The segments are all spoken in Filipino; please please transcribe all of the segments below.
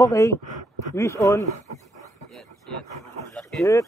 Okay. Wish on. Yes, yes. Yes.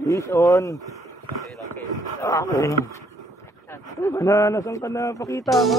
Wish on. Laki, laki. Okay. Saan ka na? Pakita ka.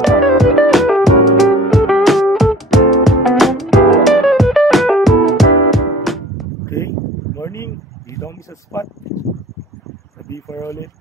Okay. Morning. Dito kami sa spot. Sa B4 ulit.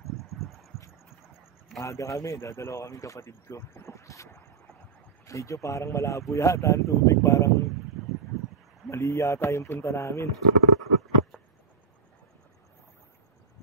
Maaga kami. Dadalaw kami kapatid ko. Medyo parang malabo yata ang tubig. Parang mali yata yung punta namin.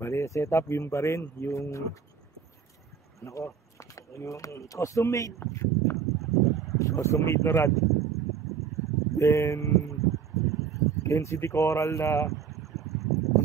Bali, setup yun pa rin. Yung ano ko, yung custom made. Custom made na rod. Then, Ken City Coral na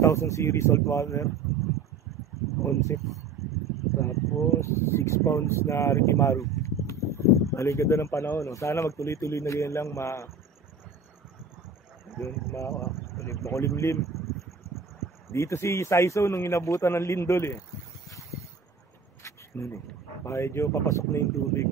1000 series saltwater concept. Tapos, 6 pounds na Rikimaru. Bali, ganda ng panahon. No? Sana magtuloy-tuloy na ganyan lang ma yun, ma, uh, makulimlim. Dito si Saiso nung inabutan ng lindol eh. Yun eh. Medyo papasok na yung tubig.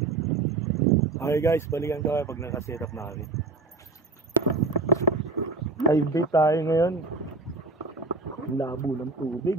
Okay guys, balikan ko pag nakaset up na kami. Live bait tayo ngayon. Labo ng tubig.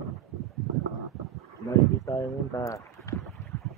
Live bait tayo ngayon ta.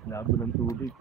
Labo ng tubig.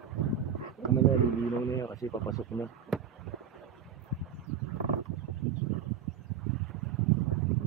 Na, lilinaw na yan kasi papasok na.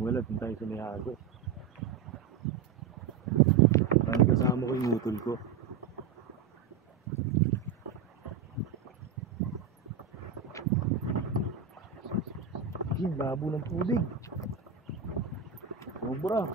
Wala, dun tayo sa Miyago. Parang kasama ko yung utol ko. Yung labo ng tubig. Sobra.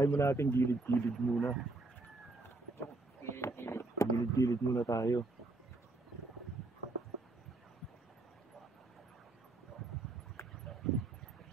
Try mo natin gilid-gilid muna. Gilid-gilid muna tayo.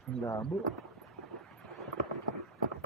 Ang labo.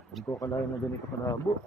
Hindi ko akalain na ganito kalabo.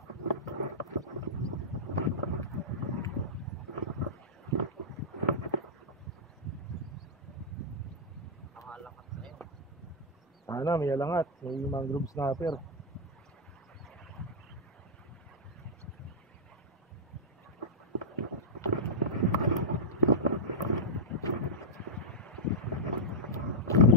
Sana may alangat. May mangrove snapper.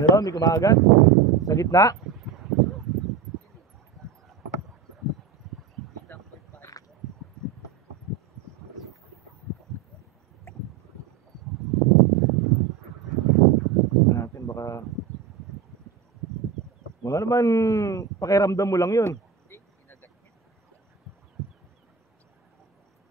Meron, may kumagat. Sa gitna. Natin baka mga naman pakiramdam mo lang yun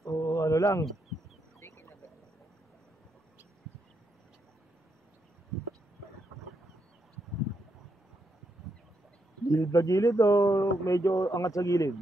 o ano lang Hindi, kinagat niya. Gilid na gilid o medyo angat sa gilid.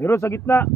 Meron sa gitna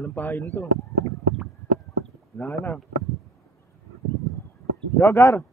Wala nang pain to. Wala na. Jogar!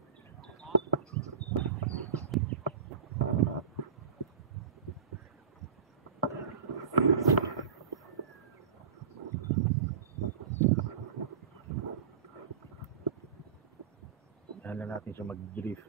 Dala natin siya mag-drift.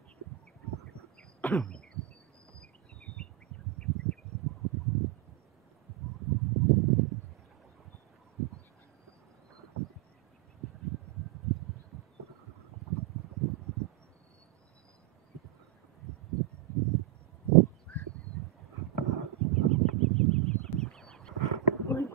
Uy.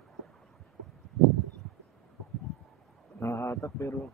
Nakahatak pero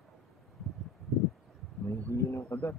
may huli ng kagat.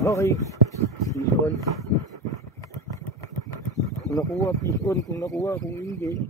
Okay. Fish on. Kung nakuha, fish on. Kung nakuha, kung hindi,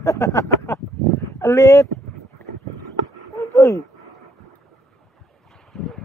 Ang liit. Ay.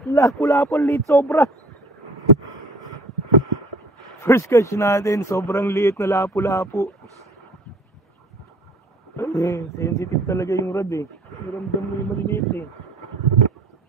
Lapu-lapu, ang liit sobra. First catch natin, sobrang liit na lapu-lapu. Eh, sensitive talaga yung rod eh. Ramdam mo yung maliliit eh.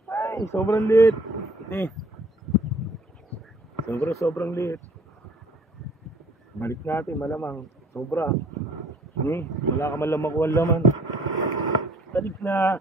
Ay, sobrang liit. Eh. Sobrang sobrang liit. Balik natin, malamang. Sobra. Eh, wala ka man lang makuha laman. Balik na.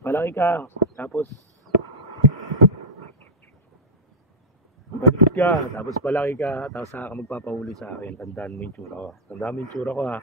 Malaki ka. Tapos, balik ka. Tapos palaki ka. Tapos saka ka magpapahuli sa akin. Tandaan mo yung tsura ko. Tandaan mo yung tsura ko ha.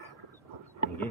Sige.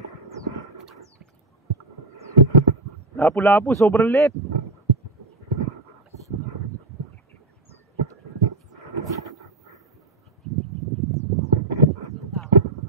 Lapu-lapu, sobrang liit.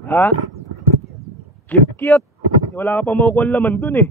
Ha? Cute cute. Wala ka pa makukuha laman dun eh.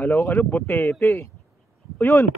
Kala ko ano, botete. O yun.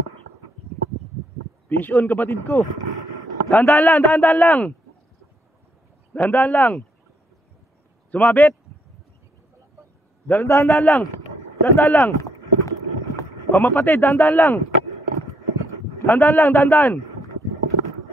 Fish on kapatid ko. Dahan-dahan lang, dahan-dahan lang. Dahan-dahan lang. Sumabit. Dahan-dahan lang. Dahan-dahan lang. Pamapatid, dahan-dahan lang. Dahan-dahan lang, dahan-dahan.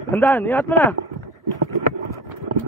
Dahan-dahan, ingat mo na.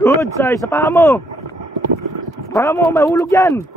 Good size, sa paa mo. Paa mo, mahulog yan.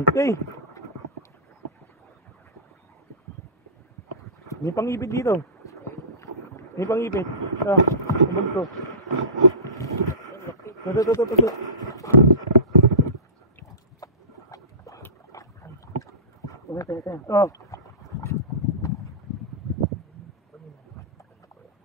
Okay. May pangipit dito. May pangipit. Ah, kumag to. Ito, ito, ito, ito, ito. Ito. Oh.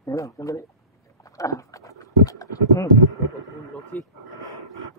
Yan lang, sandali. Ah. Loki.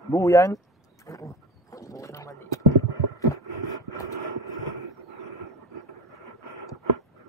Buo yan. Buo na mali.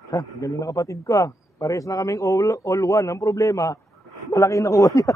Ha, galing na kapatid ko ah. Pares na kaming all, all one. Ang problema, malaki na kuha niya.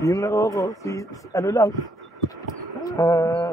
yung nakuha ko, si, si ano lang, ah,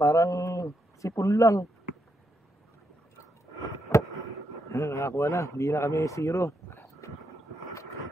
parang sipon lang. Ano, nakakuha na. Hindi na kami zero.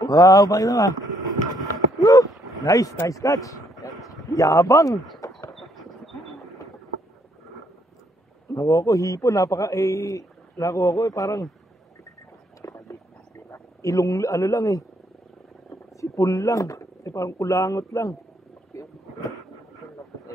Wow, bakit naman? Woo! Nice, nice catch. Yabang. Nakuha ko hipon, napaka eh nakuha ko eh parang ilong ano lang eh. Sipon lang. Eh parang kulangot lang.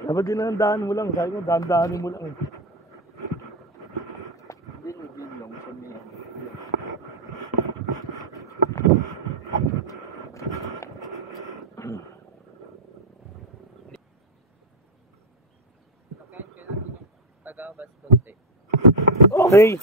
Dapat dinandaan mo lang. Sabi ko, dandahanin mo lang eh. Hindi mo din lang sa may ano. Pagkain ka natin yung taga-bastonte. Okay.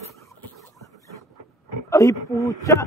Ay pucha.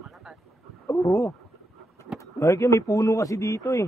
Malakas. Oo. Ay, may puno kasi dito eh.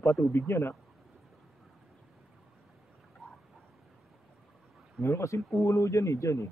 Malabo pa tubig niyan ha. Meron kasing puno dyan eh, dyan eh.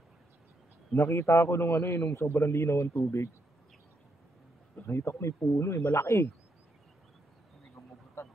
Nakita ko nung ano eh, nung sobrang linaw ang tubig. Nakita ko may puno eh, malaki. Hindi gumugutan.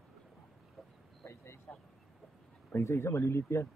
Pa isa-isa. Pa isa-isa, malilit yan.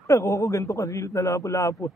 Nakuha ko ganito na lapo-lapo.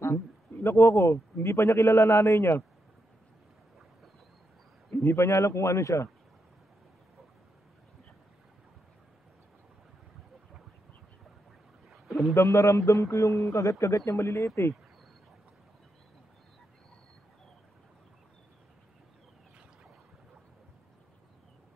Ah. Nakuha ko, hindi pa niya kilala nanay niya. Hindi pa niya alam kung ano siya. Ramdam na ramdam ko yung kagat-kagat niya maliliit eh.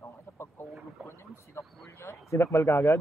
Ang ano, pagkahulog ko niya, sinapul niya. eh. Sinakmal ka agad?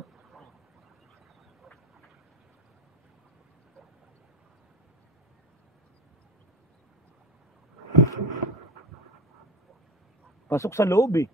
Pasok sa loob eh.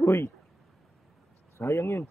Uy. Sayang yun.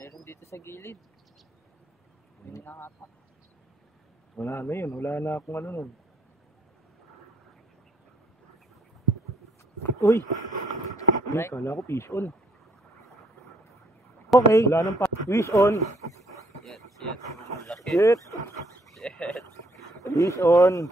Meron dito sa gilid. Hindi na ata. Wala na yun. Wala na akong ano nun. Uy. Right. kala ko fish on. Okay. Wala nang pa. Fish on. Yes. Laki. Shit. Yes. Fish on.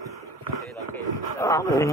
Laki, laki. Okay.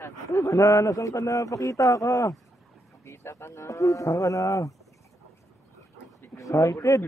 Yan. Ano ka na? Nasaan ka na? Pakita ka. Makita ka na. Pakita ka na. Excited.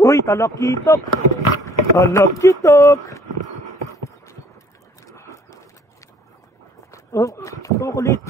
Uy. Talakitok. Talakitok. Oh, ito kulit.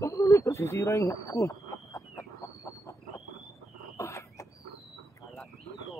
Ang kulit. Sisira yung ko. Malaki dito.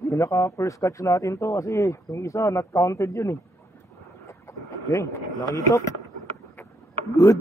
Pinaka first catch natin to kasi yung isa not counted yun eh. Okay, lakitok. Good.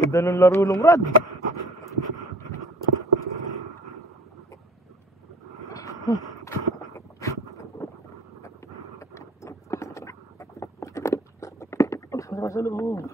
Ganda ng laro ng rad. Ang sarap sa loob.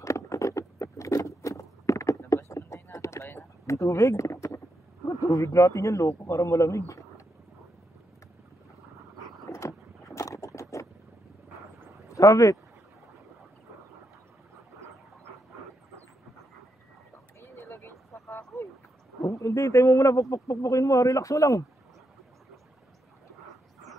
Labas mo na yun ata ba yan? Yung tubig. Ang tubig natin yan, loko, para malamig. Sabit. Ayun, nilagay sa kahoy. Hindi, tayo mo muna, pukpuk pukpukin mo, relax mo lang.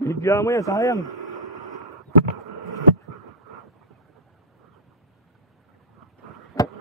Bigla mo yan, sayang.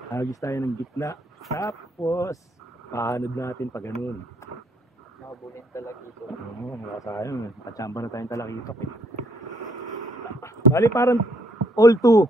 Hagis tayo ng gitna. Tapos, pahanod natin pa ganun. Nakabulin talaga ito. Oo, wala sayang. Kachamba na tayong talakitok eh. Bali parang all two.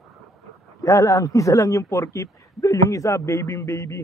Kaya lang, isa lang yung porkit. Dahil yung isa, baby baby.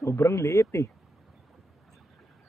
Sobrang liit eh.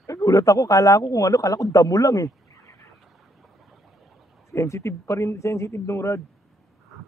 Nagulat ako, kala ko kung ano, kala ko damo lang eh. Sensitive pa rin, sensitive nung rod.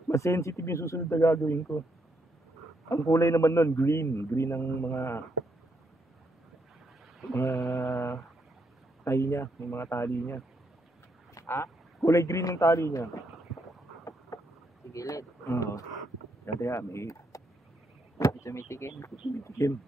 Mas sensitive yung susunod na gagawin ko. Ang kulay naman nun, green. Green ang mga mga tahi niya, yung mga tali niya. Ha? Kulay green yung tali niya. Sa gilid. Oo. Yan kaya, may May tumitigil. Kim.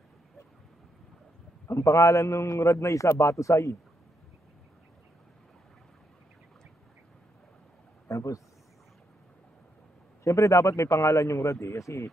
Ang pangalan ng rad na isa, Batusay. Tapos, siyempre dapat may pangalan yung rad eh. Kasi,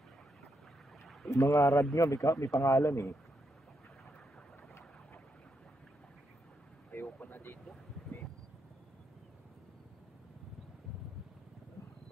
yung mga rad nga may, may pangalan eh. Ayoko na dito.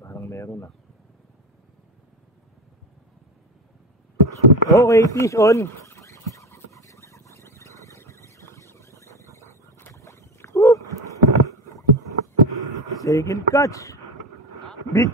Parang meron ah. Okay, fish on. Woo! Second catch. Big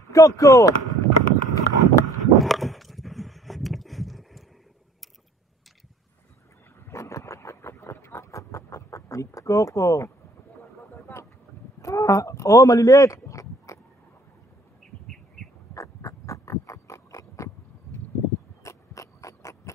Coco. Ah, oh, maliliit.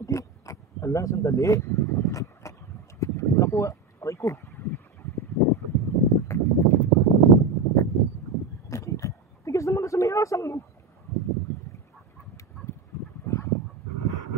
Okay. Ala, sandali. Naku, aray ko. Okay. Tigas naman na sa may asang mo.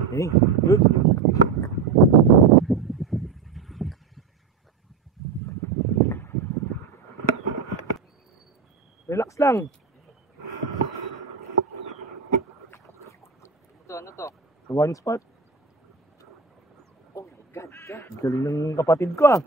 Okay, good. Relax lang. Ito, ano to? One spot. Oh my God, God. Galing ng kapatid ko ah.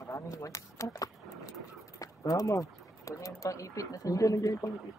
Maraming ones. Tama. Ano yung pang-ipit na sa Nandiyan, nandiyan yung pangit.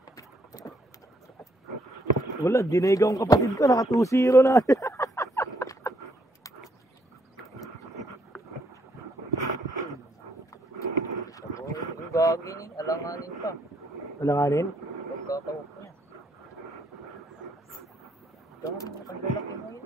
Wala, dinigaw ang kapatid ko. Naka 2-0 na. Yung gagi ni, alanganin pa. Alanganin? Pagkakawak niya. Saka paglalaki mo yun.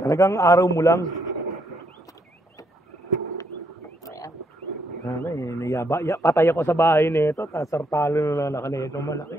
Talagang araw mo lang. Ayan. Niyaba, ya, patay ako sa bahay nito, tapos sartalo na lang na itong malaki.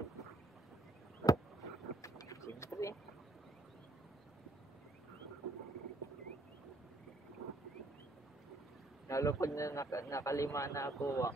Lalo pag na, naka, nakalima na ako. ah.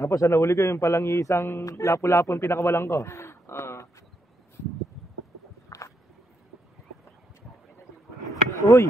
Tapos sa nahuli ko yung palang isang lapu-lapong pinakawalan ko. Ah. Uy!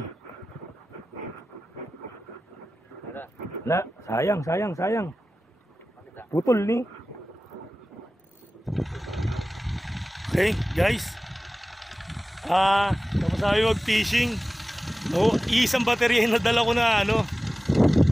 La, sayang, sayang, sayang. Putol ni. Okay, guys. Ah, tapos tayo mag-fishing. Oh, isang baterya yung nadala ko na ano,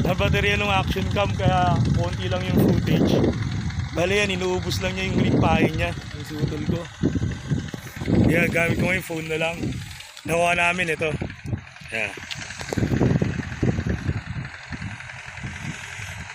na baterya ng action cam kaya konti lang yung footage. Bale yan, inuubos lang niya yung huling pahin niya, yung sutol ko. Kaya gamit ko yung phone na lang. Nakuha namin ito. Yeah.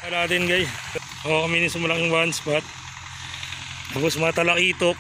Para natin guys. Oo, kami ni sumulang one spot. Tapos mga talakitok.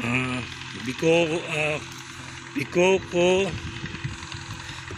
Ah, bikoko, ah, bikoko.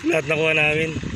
Lahat nakuha namin.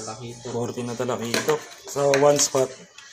Talakito. 40 na talakitok sa one spot.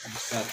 Start.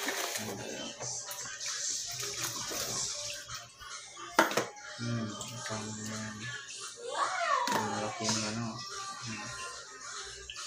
Hmm, isang um, malaking ano. Hmm.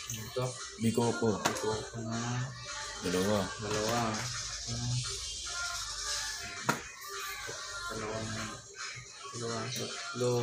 Ito, Bikoko. ito ko na Dalawa. dalawa. Hmm. Dalawang, dalawa, tatlo,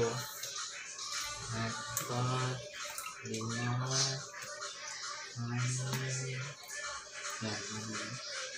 apat, lima, yan.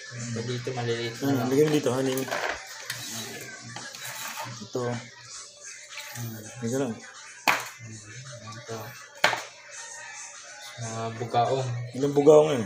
Ito dito maliliit na lang. lagyan mo dito, haning. Ito. Hmm. Lagyan lang. Ito. Mga bukaong. Ilang bugaw ngayon?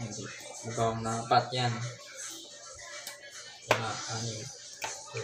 Hindi. Bukaong na apat yan. Mga. Ito.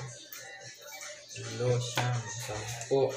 Ilo, siyam, sampo.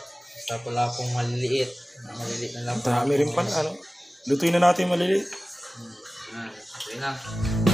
Basta pala akong maliliit. Maliliit na lang. Dami rin pala, ano? Lutuin na natin maliliit. Hmm. Yan. Okay na.